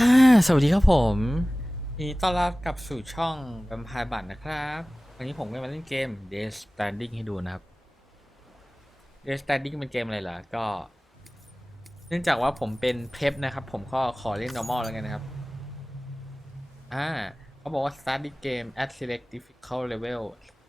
อ่าสวัสดีครับผมยินดีต้อนรับกลับสู่ช่อง Vampire บัตนะครับวันนี้ผมก็มาเล่นเกม d e a t Standing ให้ดูนะครับ d e a t Standing เป็นเกมอะไรเหรอ ก็ เนื่องจากว่าผมเป็นเพลนะครับ ผมก็ขอเล่น normal แล้วกันนะครับ อ่าเขาบอกว่า start the game at select difficult level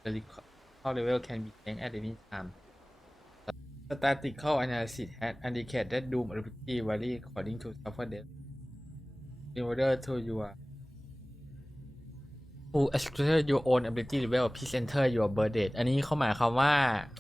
difficult level can be changed at any time statistical analysis has indicated that doom ability vary according to suffer death in order to your to explore your own ability level please enter your birth date อันนี้เขาหมายความว่า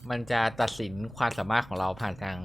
มันจะตัดสินความสามารถของเราผ่านทาง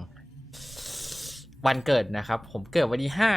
วันเกิดนะครับ ผมเกิดวันที่ห้า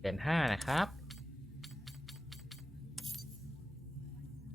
เดือนห้านะครับ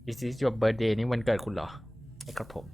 This is your birthday นี่วันเกิดคุณเหรอใช่ครับผม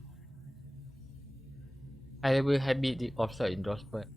I will have be the observed in those birth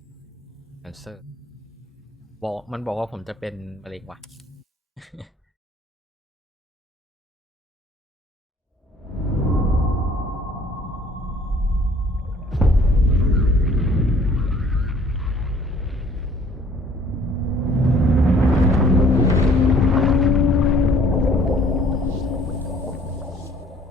cancer บอกมันบอกว่าผมจะเป็นมะเร็งว่ะ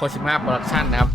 โคชิม a โปรดักชั่นนะครับ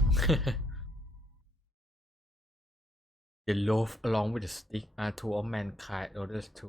The loaf along with the stick are two of mankind orders to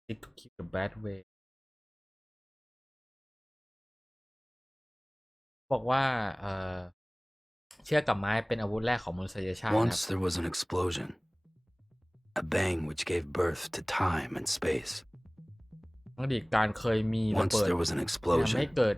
stick to keep the bad way บอกว่าเอ่อเชือกกับไม้เป็นอาวุธแรกของมนุษยชาตินะครับ Once there was an explosion, a bang which gave birth to time and space. อดีตการเคยมีระ Once เบิด there was an ทำให้ explosion, เกิด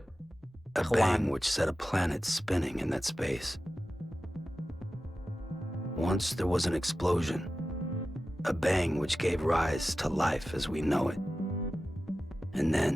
a จักรวาล bang which set a planet spinning in that space. Once there was an explosion, a bang which gave rise to life as we know it. And then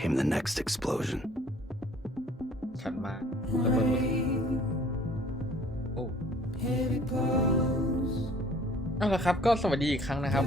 came the next explosion. ถัดมาระเบิดโอ้เอาละครับ ก็สวัสดีอีกครั้งนะครับ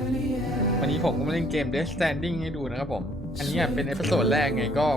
วันนี้ผมก็มาเล่นเกม Death Standing ให้ดูนะครับผม อันนี้อ่ะเป็นเอพิโซดแรกไงก็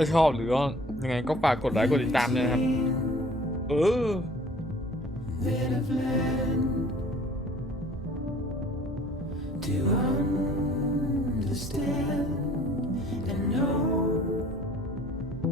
ถ้าชอบหรือว่ายังไงก็ฝากกดไลค์กดติดตามเลยนะครับ เออ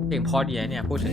เพลงพอดีนะเนี่ย พูดถึง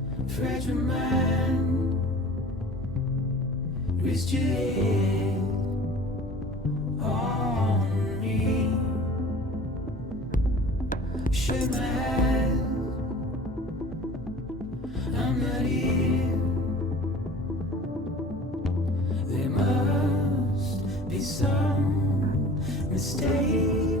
There must be some mistake.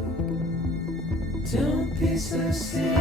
Don't be so serious.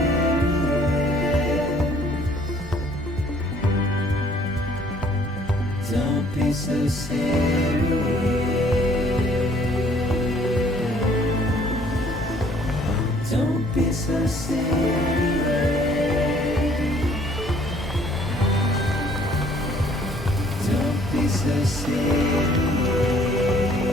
Don't be so serious.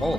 โอ้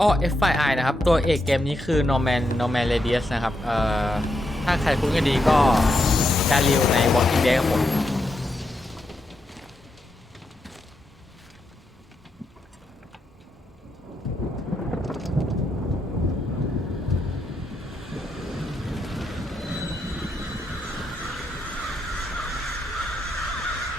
อ้อ FII นะครับ ตัวเอกเกมนี้คือ Norman Norman Radius นะครับ เอ่อ ถ้าใครคุ้นกันดีก็การริวใน Walking Dead ครับผม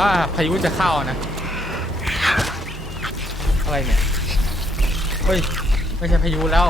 ว่าพายุจะเข้านะ อะไรเนี่ย เฮ้ย ไม่ใช่พายุแล้ว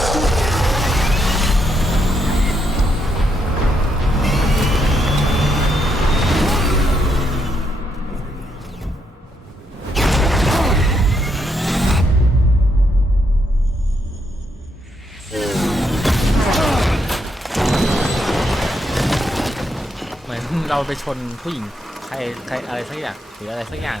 ไปชนผู้หญิงใครใครอะไรสักอย่างหรืออะไรสักอย่าง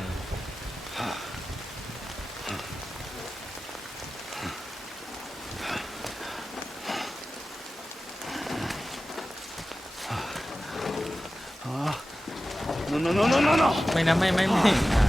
No, no, no, no, no, no! ไม่นะไม่ไม่ไม่อ่า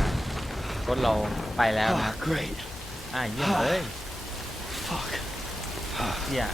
รถเราไปแล้วนะครับ great. อ่าเยี่ยมเลย Fuck. เยี่ย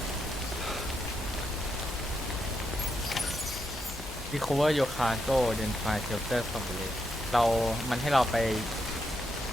recover your cargo then find shelter from the lake เรา มันให้เราไป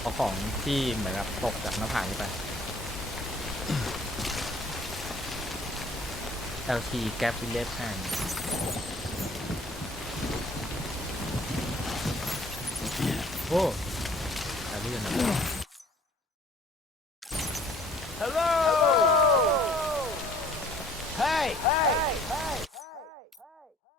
เอาของที่เหมือนกับตกจากหน้าผานี้ไป LT Gap Village แ n โอ้ตาเลื่อนนะ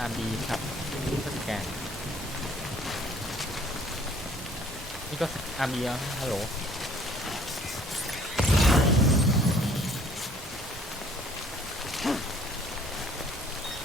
อาร์บีครับสแกน นี่ ก็อาร์บีแล้วฮัลโหล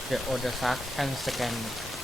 The order suck can scan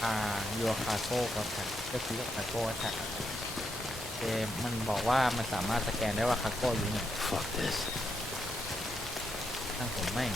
uh, your cargo contact ก็คือ your cargo attack เอมมันบอกว่ามันสามารถสแกนได้ว่าคาร์โก้อยู่ไหน Fuck this. ตั้งผมไม่ง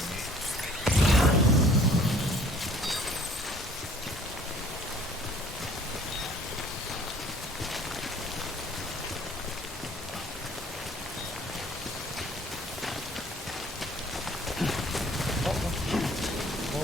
โอ้โอ้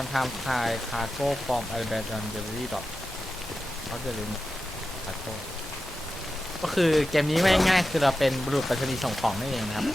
ดูซัมทามคายคาร์โก้ฟอร์มไอแบดอนเดลิเวอรี่ดอกเขาจะเรียนคาร์โก้ก็คือเกมนี้ไม่ง่ายคือเราเป็นบรุษไปรษณีส่งของนั่นเองนะครับ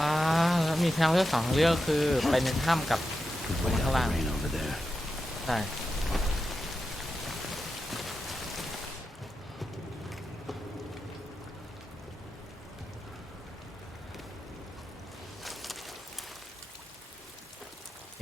อ่าแล้ว มีทางเลือกสองทางเลือกคือไปในถ้ำกับลงข้างล่างใช่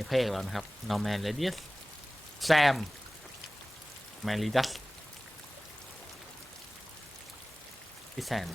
พระเอกเรานะครับนอร์แมนเรเดียสแซมแมริดัสพี่แซม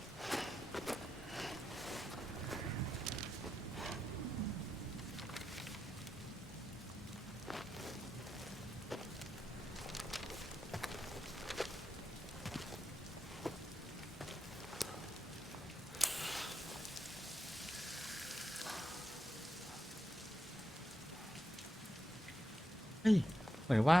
ฮ้ยเหมือนว่า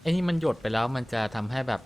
ไอ้นี่มันหยดไปแล้วมันจะทำให้แบบ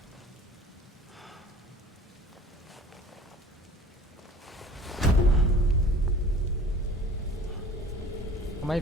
ไม่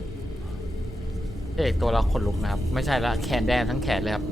เอกตัวเราขนลุกนะครับ ไม่ใช่ละแขนแดงทั้งแขนเลยครับ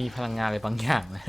มีพลังงานอะไรบางอย่างนะ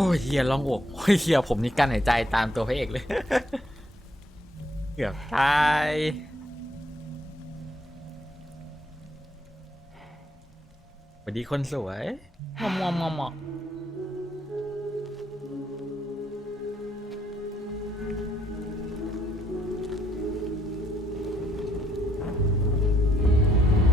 อ้ยเฮียร้องอกโอ้ยเฮียผมนี่กั้นหายใจตามตัวพระเอกเลย เกือบตายสวัสดีคนสวยมอมมอมมอม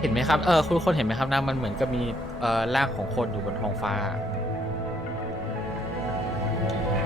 เห็นไหมครับ เออคุณคนเห็นไหมครับนะมันเหมือนกับมีเอ่อร่างของคนอยู่บนท้องฟ้า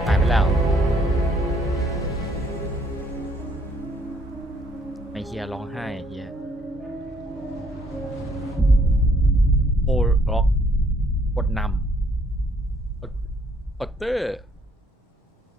ตายไปแล้ว ไอเฮียร้องไห้เฮียโอล็อกกดนำกดเตอร์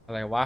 อะไรวะ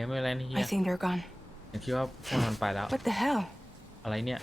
ไม่เป็นไรนี่เฮี I ย think they're gone. ผมคิดว่าพวกมันไปแล้ว What the hell? อะไรเนี่ย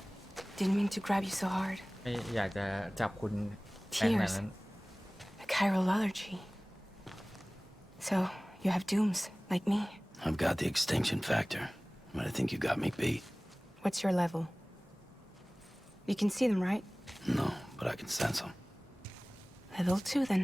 Didn't mean to grab you so hard. ไม่อยากจะจับคุณแรงขนาด Tears. นั้น A chiral allergy. So, you have dooms, like me. I've got the extinction factor, but I think you got me beat. What's your level? You can see them, right? No, but I can sense them. Level 2 then.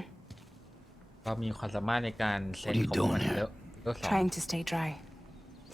ก็มีความสามารถในการเซน What are you ของมัน doing here? แล้ว ก็สอง Trying to stay dry.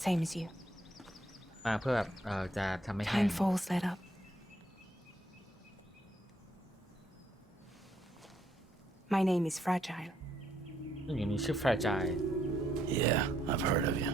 Same as you. มาเพื่อแบบเอ่อจะทำให้แห้ง Time falls let up. My name is Fragile. ซึ่งอย่างนี้ชื่อแฟร์จาย Yeah, I've heard of you.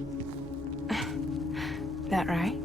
That right?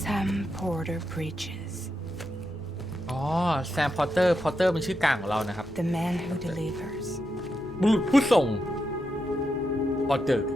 Sam Porter Bridges. อ๋อแซมพอตเตอร์พอตเตอร์เป็นชื่อกลางของเรานะครับ The man who delivers. บุรุษผู้ส่งพอตเตอร์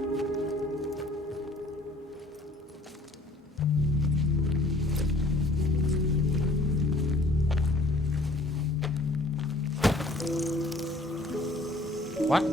วัด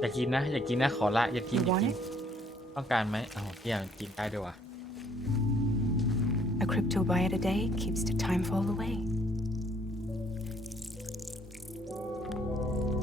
อยากกินนะ อยากกินนะ ขอละ อยากกิน You อยาก want กิน it? ต้องการไหมอ้าวพี่อยากกินได้ด้วยวะ A crypto bite a day keeps the time fall away.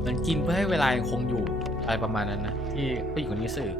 เหมือนกินเพื่อให้เวลายังคงอยู่ อะไรประมาณนั้นนะ ที่ผู้หญิงคนนี้สื่อ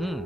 อืม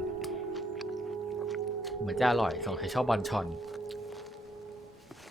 เหมือนจะอร่อยสงสัยชอบบอลชอน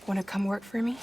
Wanna come work for me?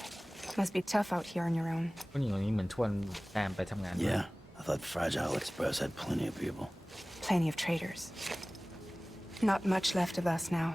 Must be tough out here on your own. ผู้หญิงคนนี้เหมือนชวนแซมไปทำงานด้วย Yeah, I thought Fragile Express had plenty of people. Plenty of traitors. Not much left of us now,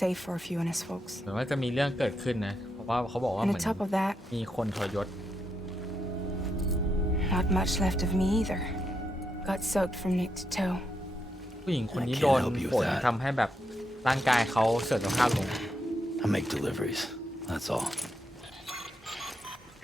save for a few honest folks. เหมือนว่าจะมีเรื่องเกิดขึ้นนะ เพราะว่าเขาบอกว่า And เห on มือน top of that, มีคนทรยศ not much left of me either. Got soaked from neck to toe. ผู้หญิงคนนี้ I โด can't น help you ฝ with น that. ทำให้แบบร่างกายเขาเสื่อมสภาพลง I make deliveries. That's all.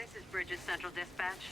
This is Bridges Central Dispatch.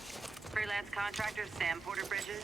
Freelance contractor Sam Porter Bridges.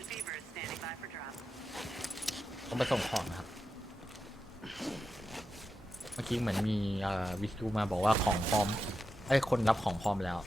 Receiver is standing by for drop. ต้องไปส่งของนะครับ เ มื่อกี้เหมือนมีเอ่อวิทยุมาบอกว่าของพร้อมไอ้ยคนรับของพร้อมแล้ว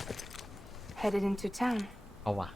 Headed into town. เอาว่ะ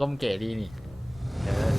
ร่มเก๋ดีนี่เออ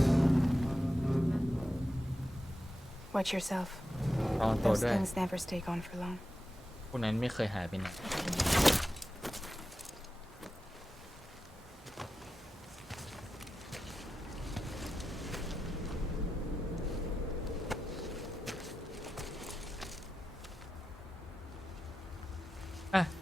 Watch yourself. ลองตัว Those ด้วย things never stay gone for long. พวกนั้นไม่เคยหายไปไหน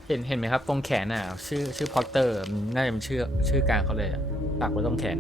เห็นเห็นไหมครับ ตรงแขนอะ ชื่อชื่อพอตเตอร์มันน่าจะเป็นชื่อชื่อกลางเขาเลยอะปากไว้ตรงแขน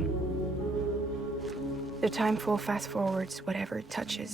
The time full fast forwards whatever it touches.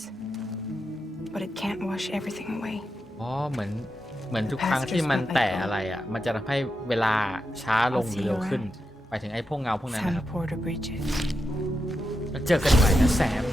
But it can't wash everything away. อ๋อเหมือนเหมือนทุกครั้งที่มันแตะอะไรอะ มันจะทำให้เวลาช้าลงหรือเร็วขึ้น ไปถึงไอ้พวกเงาพวกนั้นนะครับ Sam Porter Bridges. แล้วเจอกันใหม่นะแซม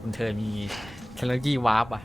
คุณเธอมีเทคโนโลยีวาร์ปอะ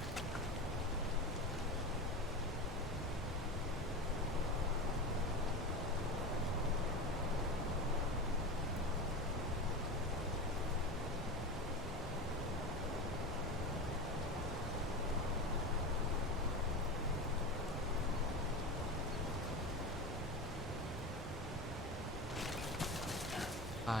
ไป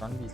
ร้อนบี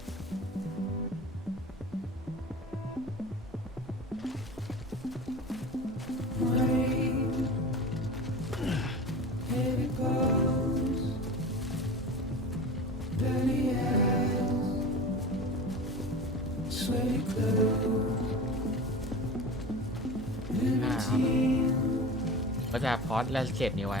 ก็จะพอดแลนด์สเคปนี้ไว้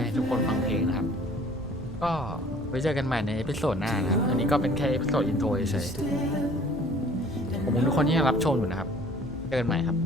ให้ทุกคนฟังเพลงนะครับ ก็ไว้เจอกันใหม่ในเอพิโซดหน้านะครับ อันนี้ก็เป็นแค่เอพิโซดอินโทรเฉยขอบคุณทุกคนที่รับชมอยู่นะครับ เจอกันใหม่ครับ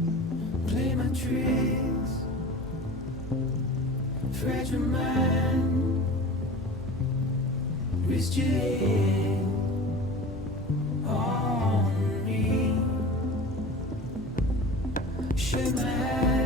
treasure mine Wrist your head on me Shake my hand.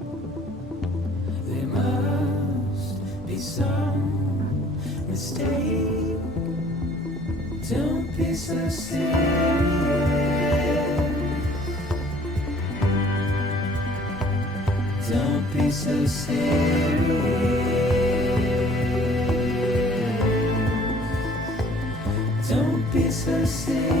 Don't be so serious.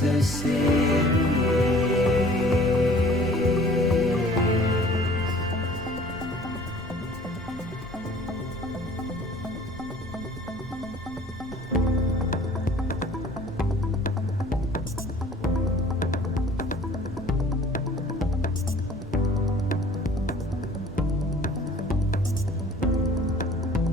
So serious.